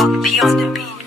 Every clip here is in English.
On the beat,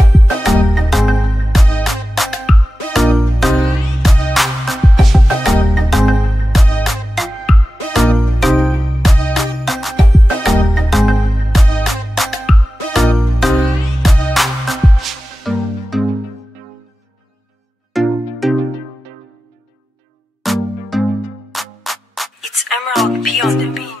on the beat,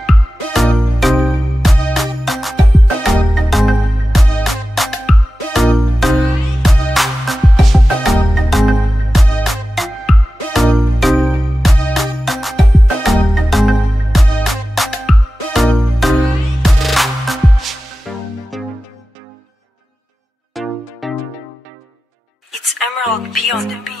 On the beat,